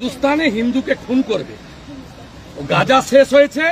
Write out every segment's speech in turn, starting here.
হিন্দুস্তানে হিন্দুকে খুন করবে। গাজা শেষ হয়েছে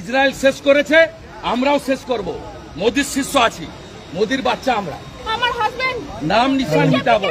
ইসরায়েল শেষ করেছে আমরাও শেষ করব। মোদির শিষ্য আছি মোদির বাচ্চা আমরা। নাম নিশান মিটাবো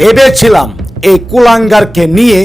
ভেবেছিলাম এই কুলাঙ্গারকে নিয়ে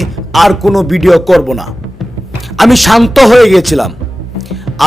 আর কোনো ভিডিও করব না। আমি শান্ত হয়ে গেছিলাম।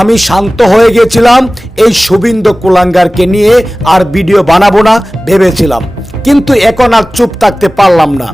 আমি শান্ত হয়ে গেছিলাম এই শুভিন্দ কুলাঙ্গারকে নিয়ে আর ভিডিও বানাবো না ভেবেছিলাম। কিন্তু এখন আর চুপ থাকতে পারলাম না।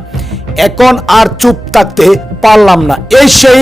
এখন আর চুপ থাকতে পারলাম না। এই সেই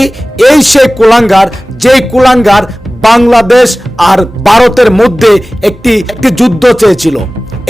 এই সেই কুলাঙ্গার, যেই কুলাঙ্গার বাংলাদেশ আর ভারতের মধ্যে একটি একটি যুদ্ধ চেয়েছিল।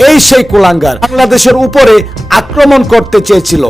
এই সেই কুলাঙ্গার বাংলাদেশের উপরে আক্রমণ করতে চেয়েছিল।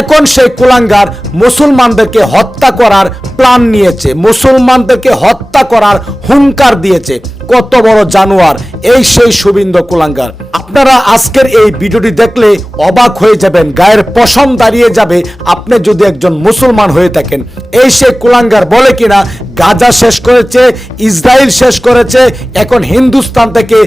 এখন সেই কুলাঙ্গার মুসলমানদেরকে হত্যা করার প্ল্যান নিয়েছে, মুসলমানদেরকে হত্যা করার হুঙ্কার দিয়েছে। কত বড় জানোয়ার, এই সেই শুভিন্দ কুলাঙ্গার। আপনারা আজকের এই ভিডিওটি দেখলে অবাক হয়ে যাবেন, গায়ের পশম দাঁড়িয়ে যাবে। আপনি যদি একজন মুসলমান হয়ে থাকেন, এই সেই কুলাঙ্গার বলে কিনা, গাজা শেষ করেছে, ইসরায়েল শেষ করেছে, এখন হিন্দুস্তান থেকে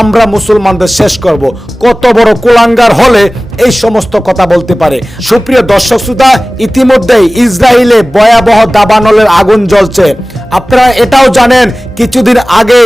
আমরা মুসলমানদের শেষ করব। কত বড় কুলাঙ্গার হলে এই সমস্ত কথা বলতে পারে। সুপ্রিয় দর্শক শ্রোতা, ইতিমধ্যেই ইসরায়েলে ভয়াবহ দাবানলের আগুন জ্বলছে। আপনারা এটাও জানেন, কিছুদিন আগে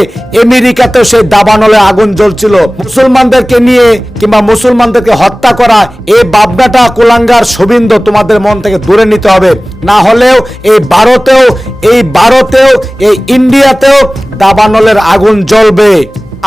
আমেরিকাতেও সেই দাবানলে আগুন জ্বলছিল। মুসলমানদেরকে নিয়ে কিংবা মুসলমানদেরকে হত্যা করা এই বাবনাটা কুলাঙ্গার শুভিন্দ তোমাদের মন থেকে দূরে নিতে হবে। না হলেও এই ভারতেও এই ভারতেও, এই ইন্ডিয়াতেও দাবানলের আগুন জ্বলবে।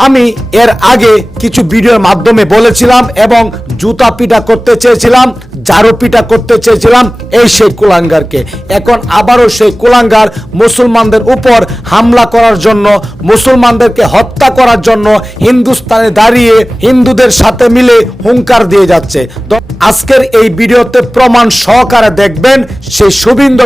আমি এর আগে কিছু ভিডিওর মাধ্যমে বলেছিলাম এবং জুতা পিটা করতে চেয়েছিলাম জারু পিটা করতে চেয়েছিলাম এই সেই কুলাঙ্গারকে। এখন আবারও সেই কুলাঙ্গার মুসলমানদের উপর হামলা করার জন্য, মুসলমানদেরকে হত্যা করার জন্য হিন্দুস্তানে দাঁড়িয়ে হিন্দুদের সাথে মিলে হুঙ্কার দিয়ে যাচ্ছে। তো আজকের এই ভিডিওতে প্রমাণ সহকারে দেখবেন সেই শুভিন্দ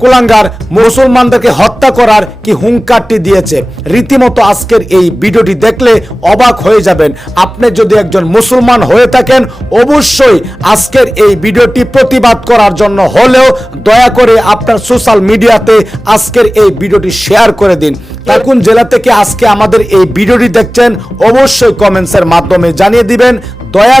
কুলাঙ্গার মুসলমানদেরকে হত্যা করার কি হুঙ্কারটি দিয়েছে। রীতিমতো আজকের এই ভিডিওটি দেখলে অবাক হয়ে যাবেন। আপনি যদি একজন মুসলমান হয়ে থাকেন, অবশ্যই আজকের এই ভিডিওটি প্রতিবাদ করার জন্য হলেও দয়া করে আপনার সোশ্যাল মিডিয়াতে আজকের এই ভিডিওটি শেয়ার করে দিন। তা কোন জেলা থেকে আজকে আমাদের এই ভিডিওটি দেখছেন অবশ্যই কমেন্টসের মাধ্যমে জানিয়ে দিবেন। দয়া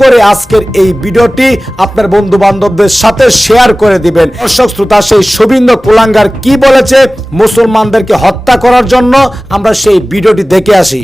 করে আজকের এই ভিডিওটি আপনার বন্ধু বান্ধবদের সাথে শেয়ার করে দিবেন। দর্শক শ্রোতা সেই শুভিন্দ কুলাঙ্গার কি বলেছে মুসলমানদেরকে হত্যা করার জন্য আমরা সেই ভিডিওটি দেখে আসি।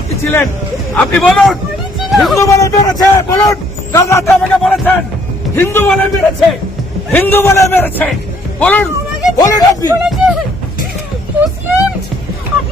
আপনি ছিলেন। আপনি বলুন হিন্দু বলে মেরেছে বলুন কাল রাতে আমাকে বলেছেন হিন্দু বলে মেরেছে হিন্দু বলে মেরেছে। বলুন বলুন আপনি।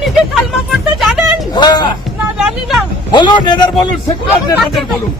আপনি কি কালমা পড়তে জানেন? হ্যাঁ। না জানি না। বলুন এদের বলুন সেকুলার নেতাদের বলুন।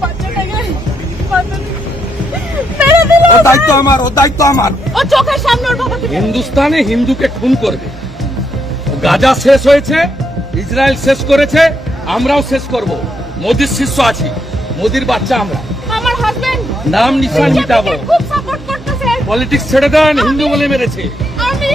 ও দায়িত্ব আমার ও দায়িত্ব আমার। ও চোখের সামনে ওর বাবাকে হিন্দুস্তানে হিন্দুকে খুন করবে। গাজা শেষ হয়েছে ইসরায়েল শেষ করেছে আমরাও শেষ করব। মোদির শিষ্য আছি মোদির বাচ্চা আমরা। আমার হাজবেন্ড নাম নিশান মিটাবো খুব সাপোর্ট করতেছে পলিটিক্স ছেড়ে দেন হিন্দু বলে মেরেছে।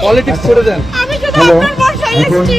পলিটিক্স ছেড়ে দেন। আমি শুধু আপনার বর্ষায় এসেছি।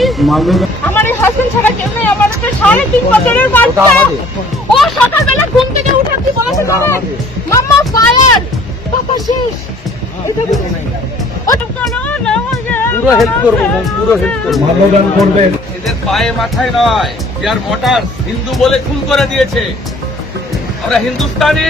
আমার এই হাজবেন্ড ছাড়া কেউ নেই আমার একটা সাড়ে তিন বছরের বাচ্চা। ও সকালবেলা ঘুম থেকে উঠাচ্ছি বলেছে মাম্মা ফায়ার বাবা শেষ। এটা বলে। ও তো কোনো না আমাকে পুরো হেল্প করব পুরো হেল্প করব। মানবদান করবেন। এদের পায়ে মাথায় নয় ইয়ার মোটর হিন্দু বলে খুন করে দিয়েছে। আমরা হিন্দুস্তানি।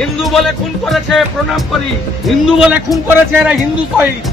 হিন্দু বলে খুন করেছে প্রণাম করি। হিন্দু বলে খুন করেছে এরা হিন্দু শহীদ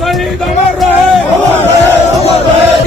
শহীদ আমার রহে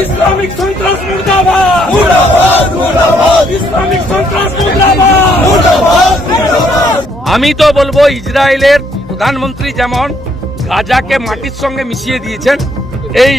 ইসলামিক সন্ত্রাস মুর্দাবাদ। ইসলামিক সন্ত্রাস মুর্দাবাদ। আমি তো বলব ইসরায়েলের প্রধানমন্ত্রী যেমন গাজাকে মাটির সঙ্গে মিশিয়ে দিয়েছেন এই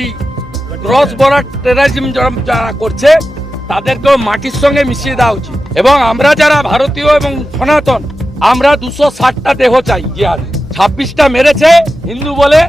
ক্রস বর্ডার টেরারিজম যারা করছে তাদেরকেও মাটির সঙ্গে মিশিয়ে দেওয়া উচিত। এবং আমরা যারা ভারতীয় এবং সনাতন আমরা দুশো ষাটটা দেহ চাই জিয়ার ছাব্বিশটা মেরেছে হিন্দু বলে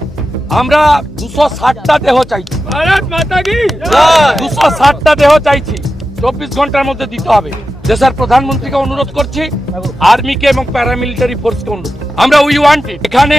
আমরা দুশো ষাটটা দেহ চাইছি। কি? দুশো ষাটটা দেহ চাইছি। চব্বিশ ঘণ্টার মধ্যে দিতে হবে। দেশের প্রধানমন্ত্রীকে অনুরোধ করছি, আর্মিকে এবং প্যারামিলিটারি ফোর্সকে অনুরোধ আমরা উই ওয়ান্ট এখানে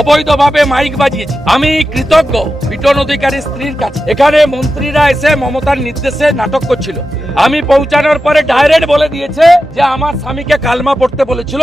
অবৈধভাবে মাইক বাজিয়েছি। আমি কৃতজ্ঞ বিটন অধিকারী স্ত্রীর কাছে। এখানে মন্ত্রীরা এসে মমতার নির্দেশে নাটক করছিল। আমি পৌঁছানোর পরে ডাইরেক্ট বলে দিয়েছে যে আমার স্বামীকে কালমা পড়তে বলেছিল।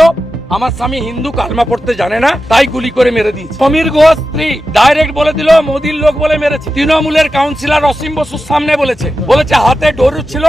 আমার স্বামী হিন্দু, কালমা পড়তে জানে না, তাই গুলি করে মেরে দিয়েছে। সমীর ঘোষ স্ত্রী ডাইরেক্ট বলে দিল, মোদির লোক বলে মেরেছে। তৃণমূলের কাউন্সিলর অসীম বসুর সামনে বলেছে। বলেছে, হাতে ডরু ছিল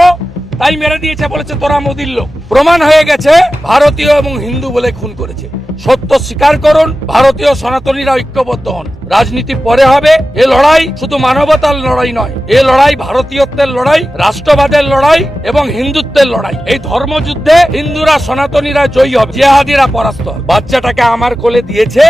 তাই মেরে দিয়েছে বলেছে, তোরা মোদির লোক। প্রমাণ হয়ে গেছে, ভারতীয় এবং হিন্দু বলে খুন করেছে। সত্য স্বীকার করুন, ভারতীয় সনাতনীরা ঐক্যবদ্ধ হন। রাজনীতি পরে হবে, এ লড়াই শুধু মানবতার লড়াই নয়, এ লড়াই ভারতীয়ত্বের লড়াই, রাষ্ট্রবাদের লড়াই এবং হিন্দুত্বের লড়াই। এই ধর্মযুদ্ধে হিন্দুরা, সনাতনীরা জয়ী হবে, জেহাদিরা পরাস্ত বাচ্চাটাকে আমার কোলে দিয়েছে,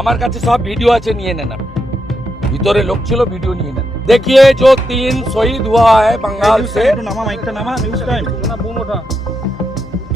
আমার কাছে সব ভিডিও আছে, নিয়ে নেন আপনি। ভিতরে লোক ছিল ভিডিও নিয়ে নেন देखिए जो तीन शहीद हुआ है बंगाल से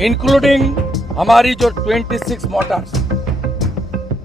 इंक्लूडिंग हमारी जो 26 मोटर्स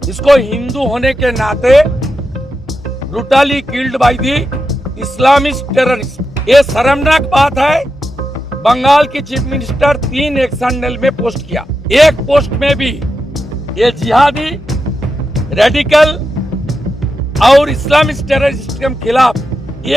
इसको हिंदू होने के नाते brutally killed by the Islamist terrorist ये शर्मनाक बात है बंगाल की चीफ मिनिस्टर तीन एक्शन नेल में पोस्ट किया एक पोस्ट में भी ये जिहादी रेडिकल और इस्लामिक टेररिस्ट के खिलाफ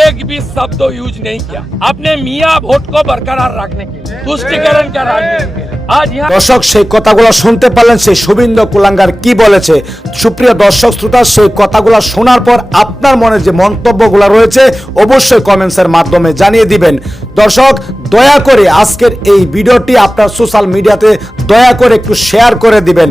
एक भी शब्द यूज नहीं किया अपने मियाँ वोट को बरकरार रखने के लिए तुष्टिकरण का राजनीति के लिए। आज यहाँ দর্শক সেই কথাগুলো শুনতে পারলেন সেই শুভিন্দ কুলাঙ্গার কি বলেছে সুপ্রিয় দর্শক শ্রোতা সেই কথাগুলো শোনার পর আপনার মনে যে মন্তব্যগুলো রয়েছে অবশ্যই কমেন্টসের মাধ্যমে জানিয়ে দিবেন দর্শক দয়া করে আজকের এই ভিডিওটি আপনার সোশ্যাল মিডিয়াতে দয়া করে একটু শেয়ার করে দিবেন